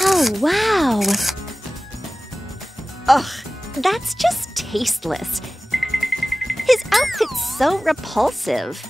Oh, wow! Ugh, that's just tasteless. His outfit's so repulsive.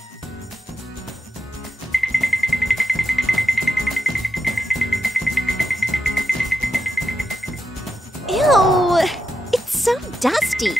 Ew! It's so dusty.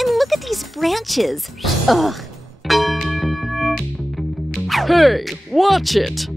and look at these branches. Ugh. Hey, watch it!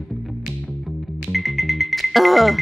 Ugh.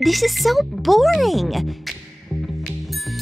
This is so boring.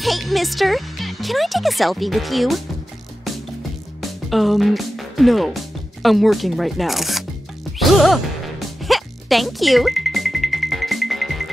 Hey, mister, can I take a selfie with you? Um, no. I'm working right now. Ugh, Thank you.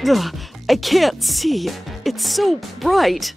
ugh, I can't see. It's so bright.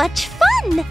Much fun!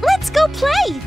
Let's go play!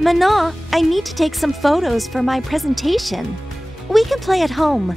Manon, I need to take some photos for my presentation. We can play at home.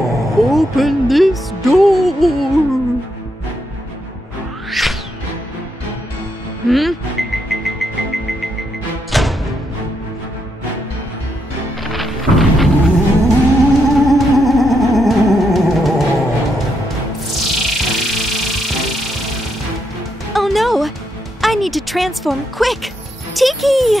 Transform quick! Tikki!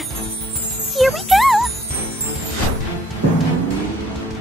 Here we go!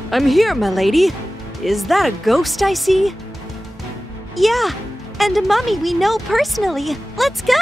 I'm here, my lady. Is that a ghost I see? Yeah, and a mummy we know personally. Let's go!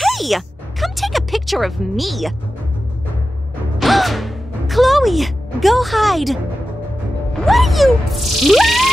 Hey! Come take a picture of me! Chloe! Go hide! What are you?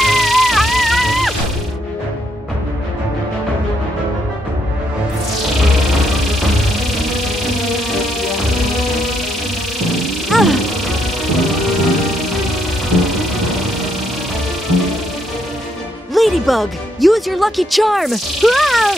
Ladybug, use your lucky charm. Ah!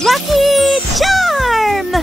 Lucky charm!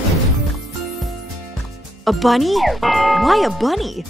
A bunny? Why a bunny?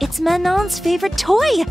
It's Manon's favorite toy.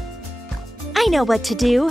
I know what to do.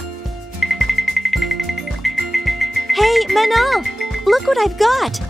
Hey, Manon, look what I've got.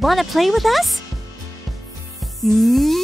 Wanna play with us? Hmm?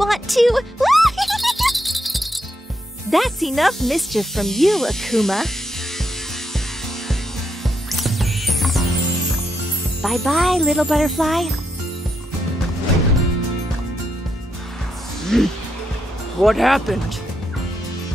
Want to! That's enough mischief from you, Akuma. Bye bye, little butterfly. What happened?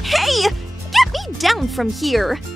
Hey! Get me down from here!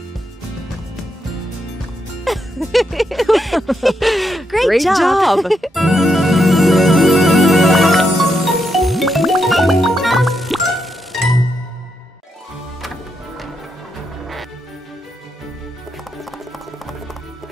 Great, Great job.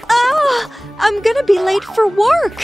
Oh, I'm gonna be late for work.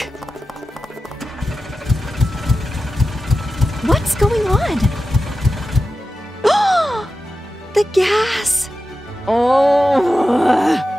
What's going on? Oh, the gas. Oh.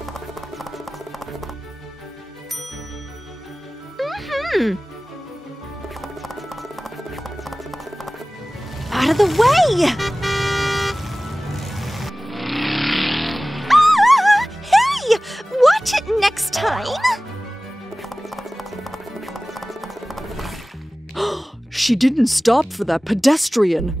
Didn't stop for that pedestrian.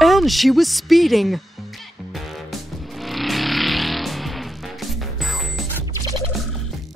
And she was speeding.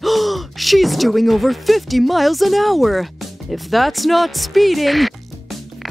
She's doing over 50 miles an hour. If that's not speeding.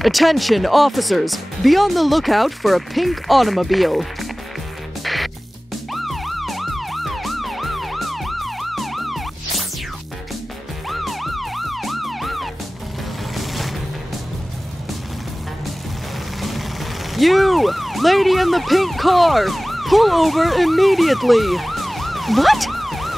Attention, officers. Be on the lookout for a pink automobile. The pink car! Pull over immediately! What?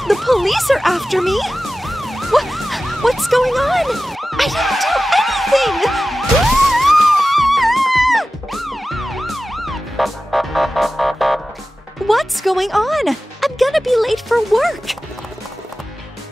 The police are after me? What? What's going on? I didn't do anything! Ah! What's going on? I'm gonna be late for work!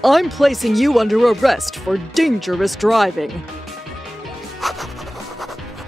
I'm placing you under arrest for dangerous driving.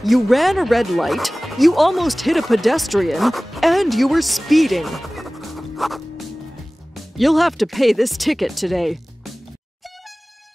You ran a red light, you almost hit a pedestrian, and you were speeding. You'll have to pay this ticket today.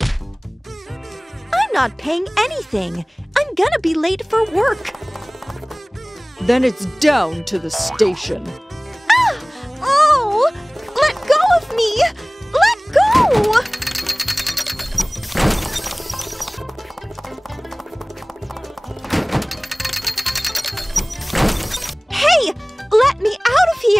I'm not paying anything. I'm gonna be late for work. Then it's down to the station.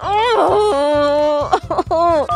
Oh!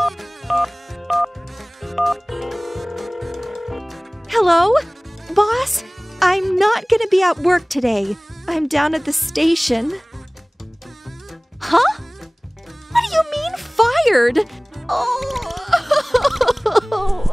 Hello? Boss? I'm not gonna be at work today. I'm down at the station. Huh? What do you mean fired? Oh.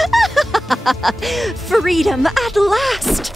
Freedom at last!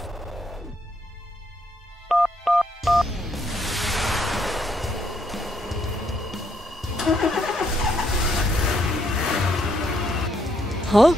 Huh?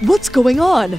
What's going on?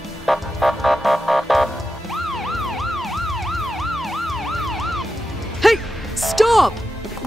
Hey! Stop!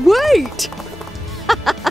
Wait!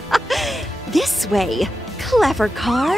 This way. Clever car.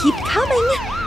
Keep coming.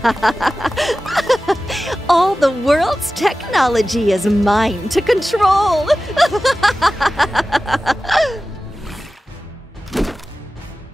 All the world's technology is mine to control.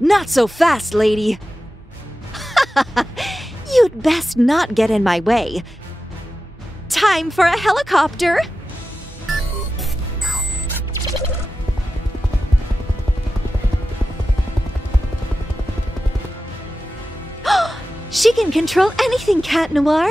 Not so fast, lady. You'd best not get in my way. Time for a helicopter. Control anything, Cat Noir.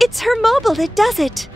It's her mobile that does it.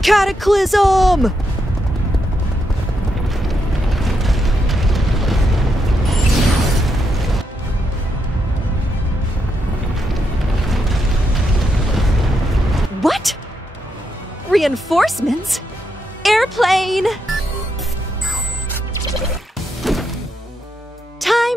Cataclysm! What? Reinforcements? Airplane!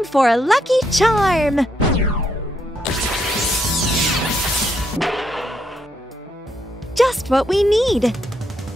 For a lucky charm! Just what we need.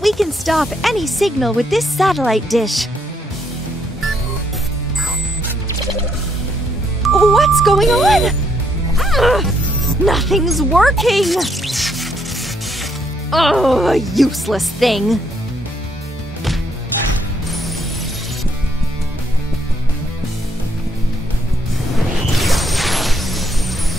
We can stop any signal with this satellite dish. What's going on? Ugh, nothing's working! Oh, useless thing.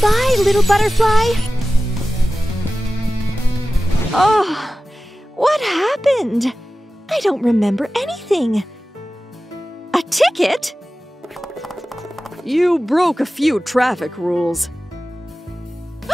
Bye-bye, little butterfly. Oh, what happened? I don't remember anything. A ticket? You broke a few traffic rules.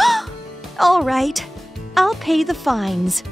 All right, I'll pay the fines.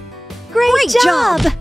Great, Great job! job!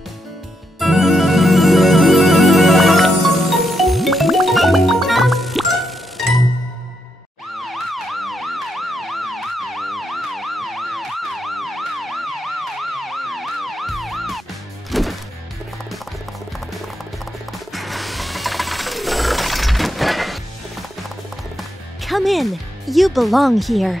Come in. You belong here.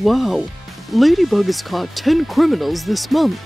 Wow, Ladybug has caught 10 criminals this month.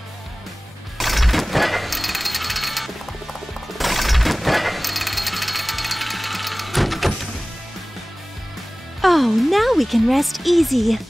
Oh, now we can rest easy.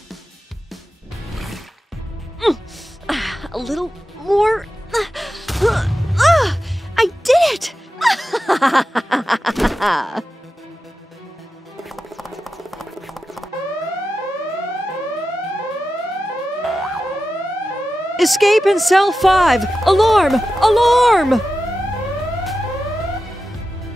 Escape in cell 5! Alarm! Alarm!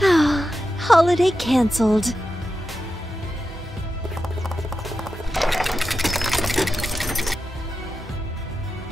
Holiday cancelled.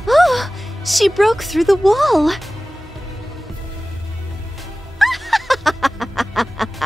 Oh, she broke through the wall.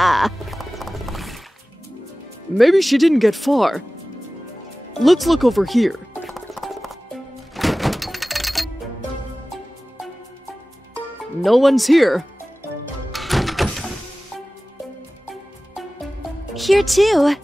Maybe she didn't get far. Let's look over here. No one's here. Here too.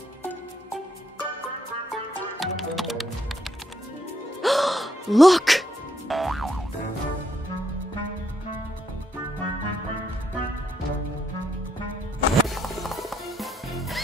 Look!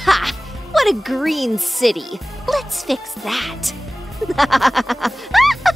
Ha! What a green city. Let's fix that.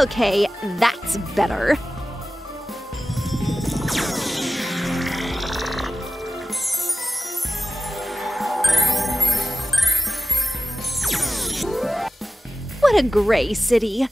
Okay, that's better. What a gray city.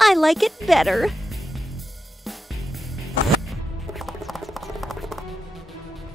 I like it better.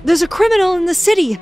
There's a criminal in the city!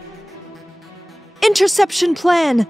Interception plan!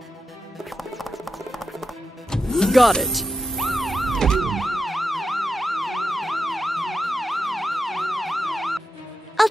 Got it.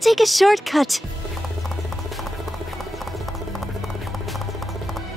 Take a shortcut.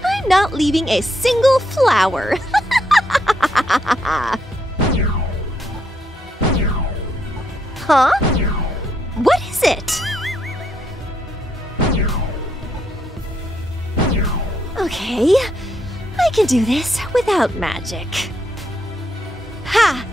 I'm not leaving a single flower. huh? What is it? Okay, I can do this without magic. Ha!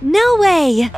No way!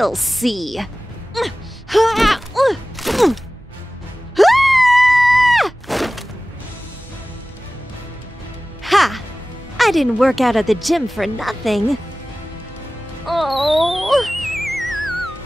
We'll see. Ha! I didn't work out at the gym for nothing. Oh!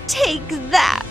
Take that!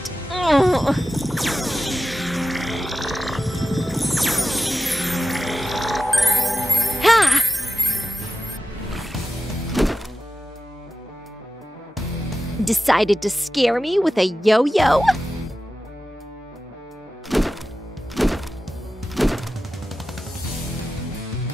Decided to scare me with a yo-yo?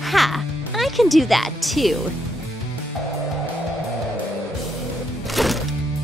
Ha! I can do that too.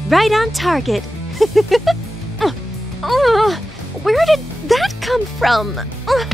Right on target. uh, uh, where did that come from? Uh.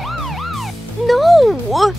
No!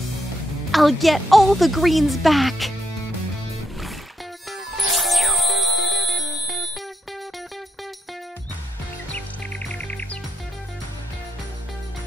I'll get all the greens back.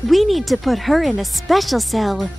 We need to put her in a special cell.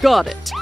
Got it.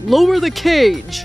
Lower the cage.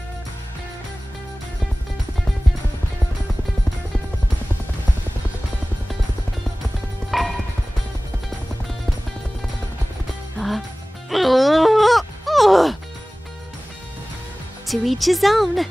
Each his own.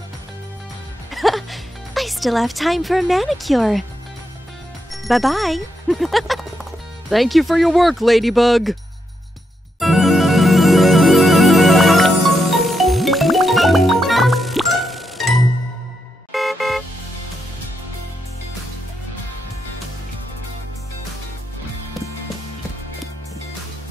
I still have time for a manicure. Bye bye. Thank you for your work, Ladybug.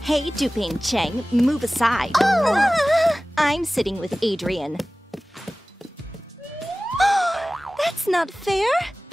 Hey, Dupain-Cheng, move aside. Oh! I'm sitting with Adrien. That's not fair.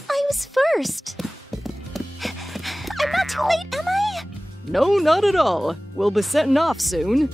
I was first. I'm not too late, am I? No, not at all. We'll be setting off soon.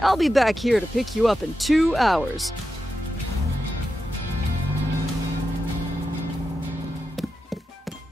I'll be back here to pick you up in two hours.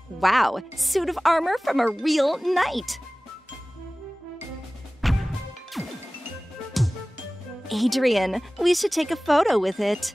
Wow, suit of armor from a real knight. Adrien, we should take a photo with it.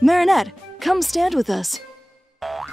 Marinette, come stand with us.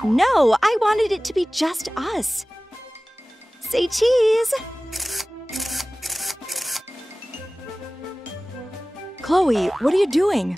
No, I wanted it to be just us. Say cheese. Chloe, what are you doing?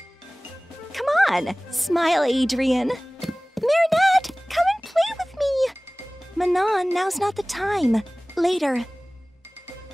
Come on, smile, Adrien. Marinette, come and play with me. Manon, now's not the time. Later.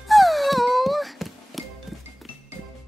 Oh.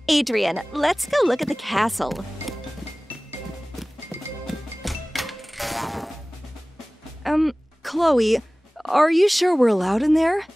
Adrien, let's go look at the castle. Um, Chloe, are you sure we're allowed in there?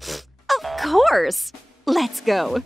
Of course. Let's go.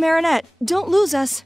Marinette, don't lose us.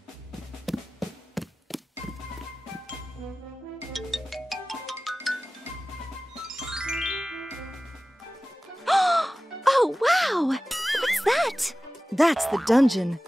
Oh, wow! What's that? That's the dungeon.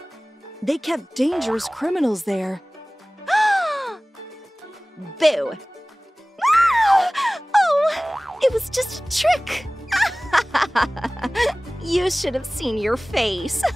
They kept dangerous criminals there. Boo! Oh, it was just a trick. you should have seen your face.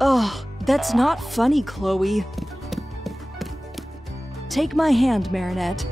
Oh, that's not funny, Chloe. Take my hand, Marinette.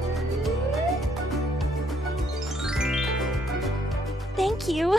Thank you.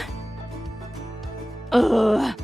Ugh.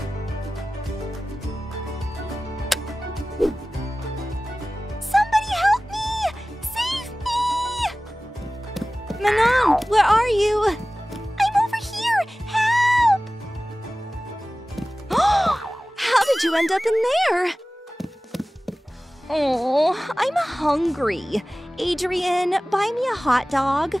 Hungry. Adrien, buy me a hot dog.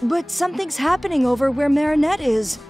But something's happening over where Marinette is.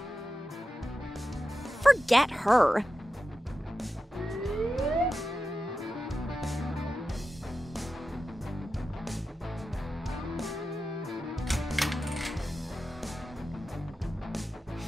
Forget her.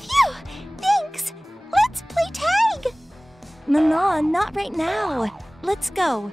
Phew! Thanks! Let's play tag! Not right now. Let's go.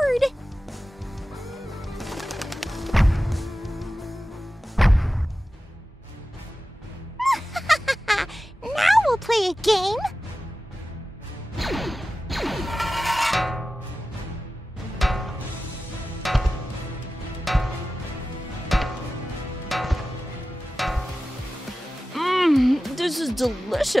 Oh,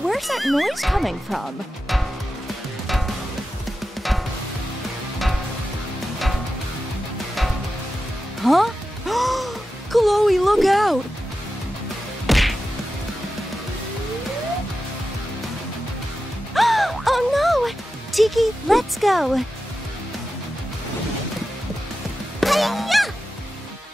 Where's that noise coming from? Huh? Chloe, look out! oh no! Tikki, let's go!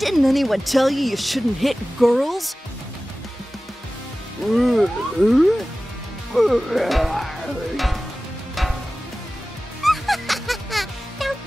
Didn't anyone tell you you shouldn't hit girls? now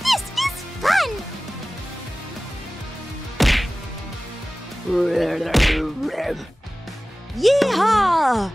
this is fun! Yeehaw!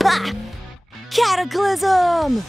Ha! Cataclysm!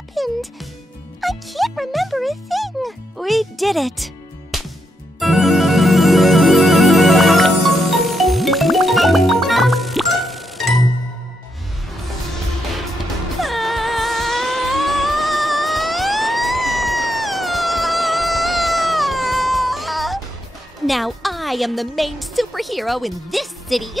Now I am the main superhero in this city.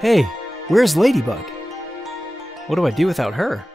Hey, where's Ladybug? What do I do without her?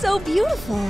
So beautiful.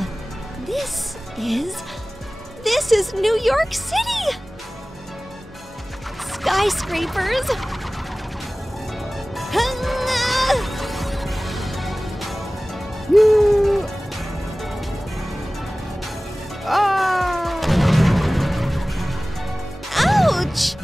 This is. This is New York City! Skyscrapers! You. Ah! Ouch!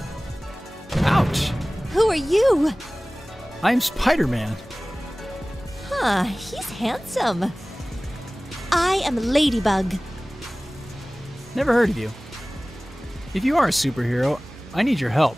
Ouch! Who are you? I'm Spider Man. Huh, he's handsome. I am Ladybug. Never heard of you. If you are a superhero, I need your help.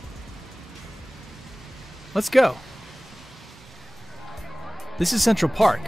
Let's go. This is Central Park.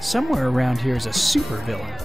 Somewhere around here is a supervillain.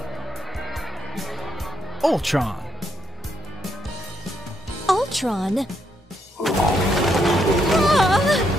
Ultron. Ultron. Ah!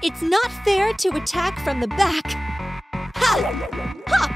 It's not fair to attack from the back. Ha! Hop!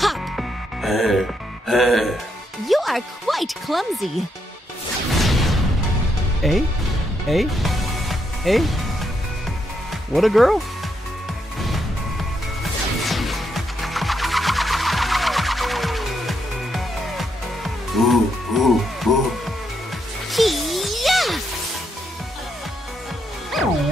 Hop! You are quite clumsy. A? A? A? What a girl? Hee-yah!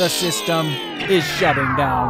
The system is shutting down.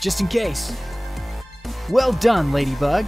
Just in case. Well done, Ladybug.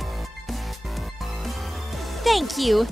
Thank you.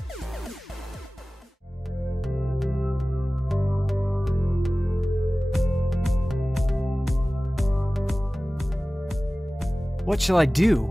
What shall I do?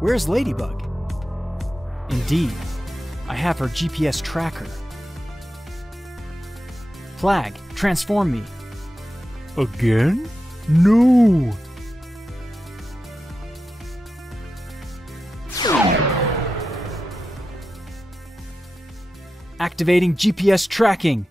Where's Ladybug? Indeed, I have her GPS tracker. Plagg, transform me. Again? No! Activating GPS tracking.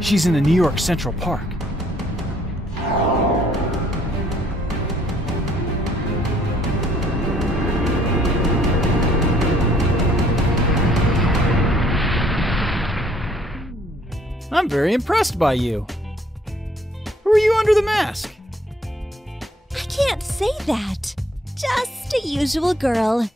She's in the New York Central Park. I'm very impressed by you. Who are you under the mask? I can't say that. Just a usual girl.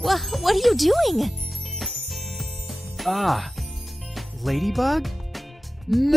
Wha what are you doing? Ah, Ladybug? No!